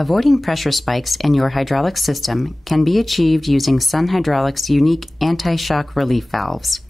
Avoiding pressure spikes in your hydraulic system can be achieved using Sun Hydraulics' unique anti shock relief valves.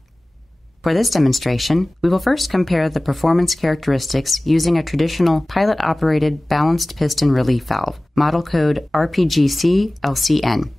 For this demonstration, we will first compare the performance characteristics using a traditional pilot operated balanced piston relief valve, model code RPGC LCN.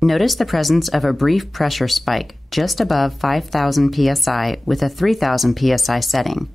Notice the presence of a brief pressure spike just above 5000 psi with a 3000 psi setting.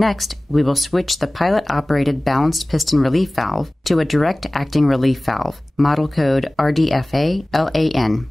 Next, we will switch the pilot operated balanced piston relief valve to a direct acting relief valve, model code RDFA LAN.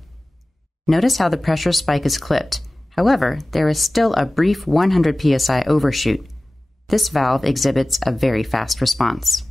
Notice how the pressure spike is clipped However, there is still a brief 100 psi overshoot. This valve exhibits a very fast response.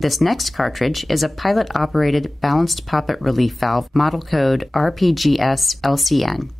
This next cartridge is a pilot operated balanced poppet relief valve model code RPGS LCN.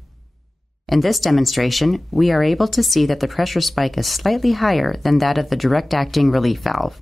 In this demonstration, we are able to see that the pressure spike is slightly higher than that of the direct acting relief valve.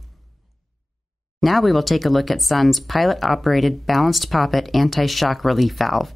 Now we will take a look at Sun's pilot operated balanced poppet anti shock relief valve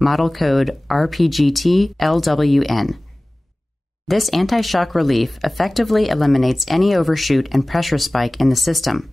model code RPGT LWN. This anti shock relief effectively eliminates any overshoot and pressure spike in the system.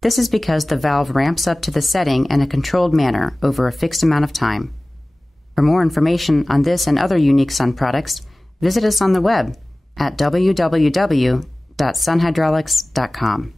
This is because the valve ramps up to the setting in a controlled manner over a fixed amount of time. For more information on this and other unique Sun products, visit us on the web at www.sunhydraulics.com.